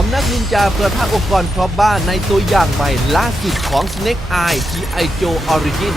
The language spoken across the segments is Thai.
สำนักนินจาประทะองค์กรครอบบ้านในตัวอย่างใหม่ล่าสุดของ Snake Eye G.I. Joe Origin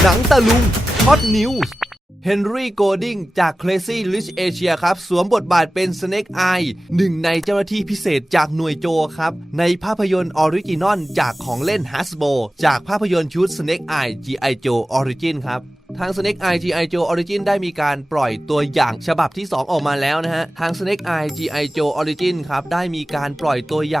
หนังตะลุงฮอตนิวส์ เฮนรี่โกดิงจาก Crazy Rich Asia ครับ สวมบทบาทเป็น Snake Eye หนึ่งในเจ้าหน้าที่พิเศษจากหน่วยโจครับ ในภาพยนตร์ออริจินอลจากของเล่น Hasbro จากภาพยนตร์ชุด Snake Eye G.I. Joe Origin ครับทาง Snake Eye G.I. Joe Origin ได้มีการปล่อยตัวอย่างฉบับที่ 2 ออกมาแล้วนะฮะ ทาง Snake Eye G.I. Joe Origin ครับ ได้มีการปล่อยตัวอย่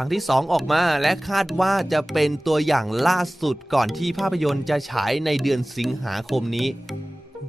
างที่ 2 ออกมา และคาดว่าจะเป็นตัวอย่างล่าสุดก่อนที่ภาพยนตร์จะฉายในเดือนสิงหาคมนี้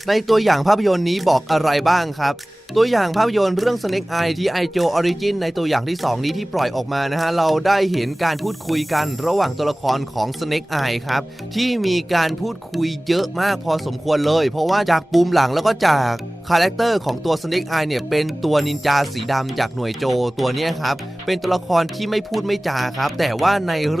ในตัวอย่างภาพยนตร์นี้บอกอะไรบ้างครับ ตัวอย่างภาพยนตร์เรื่อง Snake Eye G.I. Joe Origin ในตัวอย่างที่ 2 นี้ที่ปล่อยออกมานะฮะ เราได้เห็นการพูดคุยกันระหว่างตัวละครของ Snake Eye ครับ ที่มีการพูดคุยเยอะมากพอสมควรเลย เพราะว่าจากปูมหลังแล้วก็จาก คาแรคเตอร์ของตัว Snake Eye เนี่ยเป็นตัวนินจาสีดำจากหน่วยโจตัวนี้ครับ เป็นตัวละครที่ไม่พูดไม่จาครับ แต่ว่าในเ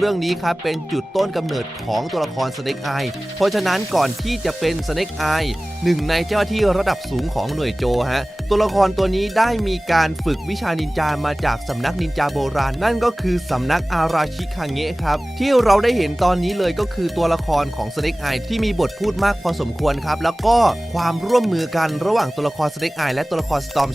รื่องนี้ครับเป็นจุดต้นกำเนิดของตัวละคร Snake Eye เพราะฉะนั้นก่อนที่จะเป็น Snake Eye หนึ่งในเจ้าที่ระดับสูงของหน่วยโจฮะตัวละครตัวนี้ได้มีการฝึกวิชานินจามาจากสำนักนินจาโบราณ นั่นก็คือสำนักอาราชิคาเงะครับ ที่เราได้เห็นตอนนี้เลยก็คือตัวละครของ Snake Eye ที่มีบทพูดมากพอสมควรครับแล้วก็ความร่วมมือกันระหว่างตัวละคร Snake Eye และตัวละคร Storm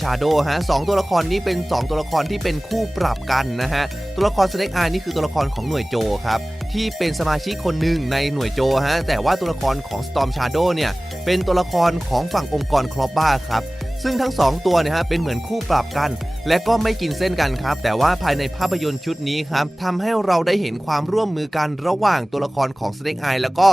Shadow ฮะสองตัวละครนี้เป็น 2 ตัวละครที่เป็นคู่ปรับกันนะฮะ ตัวละคร Snake Eye นี่คือตัวละครของหน่วยโจครับที่เป็นสมาชิกคนหนึ่งในหน่วยโจฮะแต่ว่าตัวละครของ Storm Shadow เนี่ยเป็นตัวละครของฝั่งองค์กรครอบบ้าครับ ซึ่งทั้ง 2 ตัวเนี่ยฮะเป็นเหมือนคู่ปรับกัน และก็ไม่กินเส้นกันครับ แต่ว่าภายในภาพยนตร์ชุดนี้ครับทำให้เราได้เห็นความร่วมมือกันระหว่างตัวละครของ Snake Eye แล้วก็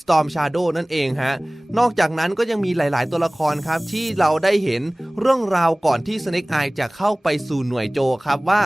Storm Shadow นั่นเองฮะนอกจากนั้นก็ยังมีหลาย ๆ ตัวละครครับที่เราได้เห็นเรื่องราวก่อนที่ Snake Eye จะเข้าไปสู่หน่วยโจครับว่า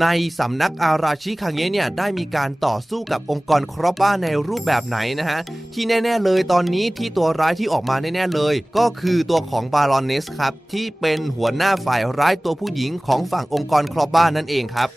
ในสำนักอาราชิคังเงะเนี่ยได้มีการต่อสู้กับองค์กรครอบบ้าในรูปแบบไหนนะฮะที่แน่ ๆ เลยตอนนี้ที่ตัวร้ายที่ออกมาแน่ ๆ เลย ก็คือตัวของบารอนเนสครับที่เป็นหัวหน้าฝ่ายร้ายตัวผู้หญิงของฝั่งองค์กรครอบบ้านนั่นเองครับ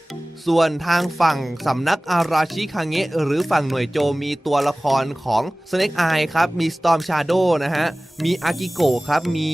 ส่วนทางฝั่งสำนักอาราชิคังเงะหรือฝั่งหน่วยโจมีตัวละครของ Snake Eye ครับ มี Storm Shadow นะฮะ มีอากิโกะครับ มี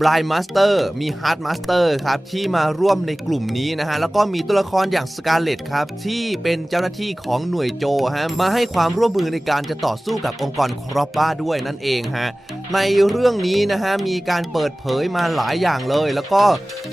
Blind Master มี Heart Master ครับที่มาร่วมในกลุ่มนี้นะฮะแล้วก็มีตัวละครอย่าง Scarlet ครับที่เป็นเจ้าหน้าที่ของหน่วยโจฮะมาให้ความร่วมมือในการจะต่อสู้กับองค์กรครอบบ้าด้วยนั่นเองฮะในเรื่องนี้นะฮะมีการเปิดเผยมาหลายอย่างเลย แล้วก็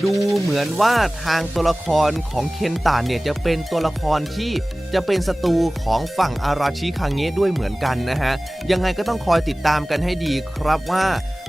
ดูเหมือนว่าทางตัวละครของเคนตานเนี่ยจะเป็นตัวละครที่ จะเป็นศัตรูของฝั่งอาราชิคังเงะด้วยเหมือนกันนะฮะ ยังไงก็ต้องคอยติดตามกันให้ดีครับว่า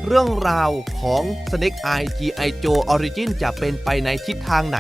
เรื่องราวของ Snake Eye G.I. Joe Origin จะเป็นไปในทิศทางไหน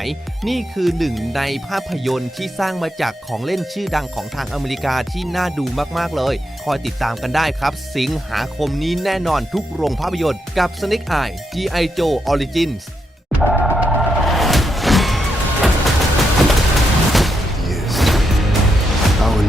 นี่คือหนึ่งในภาพยนตร์ที่สร้างมาจากของเล่นชื่อดังของทางอเมริกาที่น่าดูมากๆเลย คอยติดตามกันได้ครับ สิงหาคมนี้แน่นอนทุกโรงภาพยนตร์กับ Snake Eye G.I. Joe Origins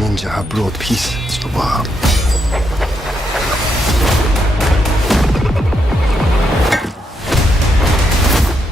ninja have brought peace to the world.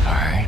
Alright.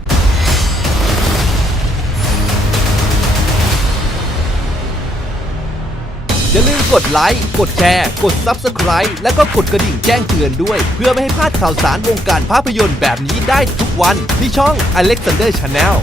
อย่าลืมกดไลค์กดแชร์ กด Subscribe และก็กดกระดิ่งแจ้งเตือนด้วย เพื่อไม่ให้พลาดข่าวสารวงการภาพยนตร์แบบนี้ได้ทุกวันที่ช่อง Alexander Channel